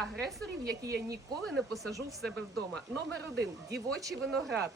агресорів, які я ніколи не посажу в себе вдома. Номер один дівочий виноград.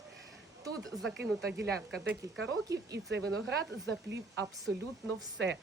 Тут закинута ділянка декілька років, і цей виноград заплів абсолютно все.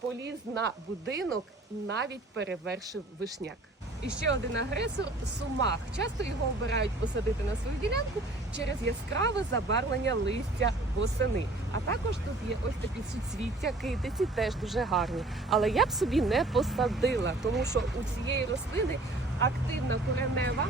Поліз на будинок, навіть перевершив вишняк. І ще один агресор сумах. Часто його обирають посадити на свою ділянку через яскраве забарвлення листя восени. А також тут є ось такі суцвіття, китиці теж дуже гарні. Але я б собі не посадила, тому що у цієї рослини активна коренева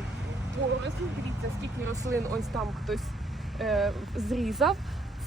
поросль. Дивіться, скільки рослин ось там хтось е, зрізав.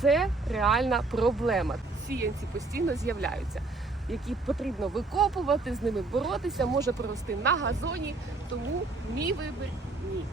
Це реальна проблема. Сіянці постійно з'являються, які потрібно викопувати, з ними боротися, може прорости на газоні. Тому мій вибір ні.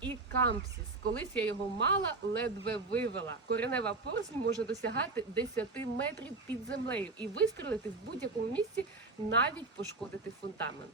І кампсіс. Колись я його мала, ледве вивела. Коренева поросль може досягати 10 метрів під землею і вистрелити в будь-якому місці, навіть пошкодити фундамент.